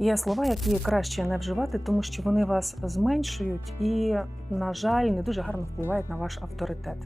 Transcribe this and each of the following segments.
Є слова, які краще не вживати, тому що вони вас зменшують і, на жаль, не дуже гарно впливають на ваш авторитет.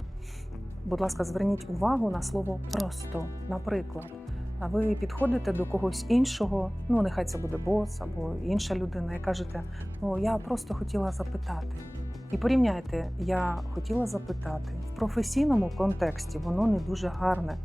Будь ласка, зверніть увагу на слово просто. Наприклад, а ви підходите до когось іншого, ну нехай це буде бос або інша людина, і кажете: Ну я просто хотіла запитати. І порівняйте, я хотіла запитати в професійному контексті, воно не дуже гарне,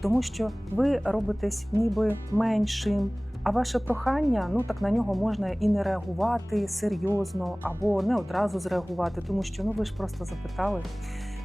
тому що ви робитесь ніби меншим. А ваше прохання, ну так на нього можна і не реагувати серйозно, або не одразу зреагувати, тому що ну ви ж просто запитали.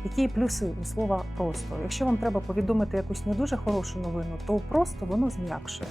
Які плюси у слова просто? Якщо вам треба повідомити якусь не дуже хорошу новину, то просто воно зм'якшує.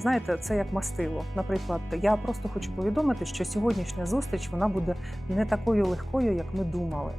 Знаєте, це як мастило. Наприклад, я просто хочу повідомити, що сьогоднішня зустріч вона буде не такою легкою, як ми думали.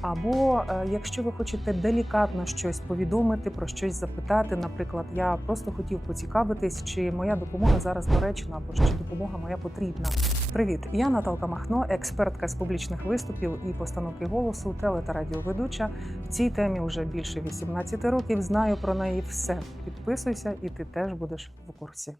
Або е, якщо ви хочете делікатно щось повідомити, про щось запитати, наприклад, я просто хотів поцікавитись, чи моя допомога зараз доречна, або чи допомога моя потрібна. Привіт, я Наталка Махно, експертка з публічних виступів і постановки голосу, теле та радіоведуча. В цій темі вже більше 18 років. Знаю про неї все. Підписуйся, і ти теж будеш в курсі.